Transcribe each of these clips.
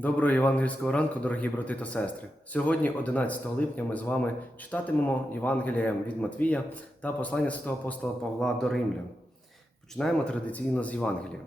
Доброго євангельського ранку, дорогі брати та сестри. Сьогодні, 11 липня, ми з вами читатимемо Євангеліє від Матвія та послання святого апостола Павла до Римлян. Починаємо традиційно з Євангелія.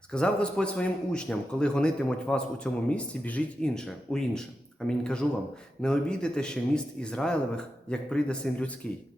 Сказав Господь своїм учням, коли гонитимуть вас у цьому місці, біжіть інше, у інше. Амінь кажу вам: не обійдете ще міст Ізраїлевих, як прийде син людський.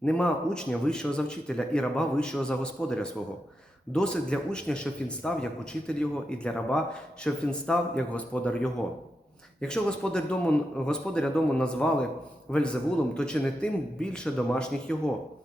Нема учня вищого за вчителя і раба вищого за господаря свого. Досить для учня, щоб він став як учитель його, і для раба, щоб він став як господар його. Якщо господар дому, господаря дому назвали Вельзевулом, то чи не тим більше домашніх його?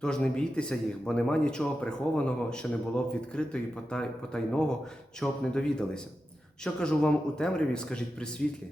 Тож не бійтеся їх, бо нема нічого прихованого, що не було б відкрито і потай, потайного, чого б не довідалися. Що кажу вам у темряві, скажіть при світлі,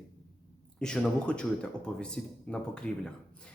і що на вухо чуєте, оповістіть на покрівлях.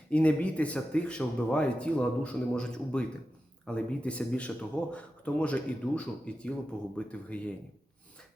І не бійтеся тих, що вбивають тіло, а душу не можуть убити, але бійтеся більше того, хто може і душу, і тіло погубити в гієні.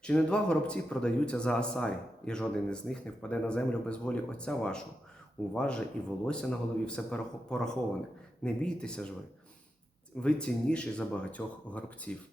Чи не два горобці продаються за асарі, і жоден із них не впаде на землю без волі Отця вашого? У вас же і волосся на голові все пораховане. Не бійтеся ж ви. Ви цінніші за багатьох горобців.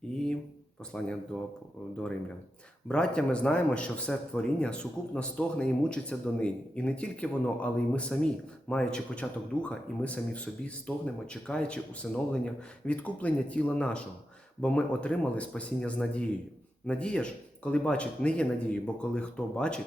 І послання до, до римлян. Браття, ми знаємо, що все творіння сукупно стогне і мучиться донині. І не тільки воно, але й ми самі, маючи початок духа, і ми самі в собі стогнемо, чекаючи усиновлення, відкуплення тіла нашого, бо ми отримали спасіння з надією. Надія ж, коли бачить, не є надією, бо коли хто бачить,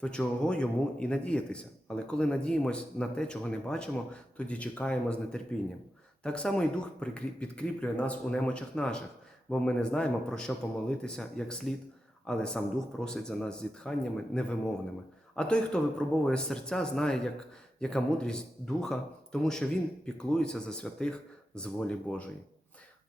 то чого йому і надіятися. Але коли надіємось на те, чого не бачимо, тоді чекаємо з нетерпінням. Так само і Дух підкріплює нас у немочах наших, бо ми не знаємо, про що помолитися як слід, але сам Дух просить за нас зітханнями невимовними. А той, хто випробовує серця, знає, як, яка мудрість Духа, тому що він піклується за святих з волі Божої.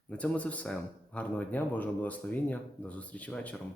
На цьому це все. Гарного дня, Божого благословіння. До зустрічі вечором.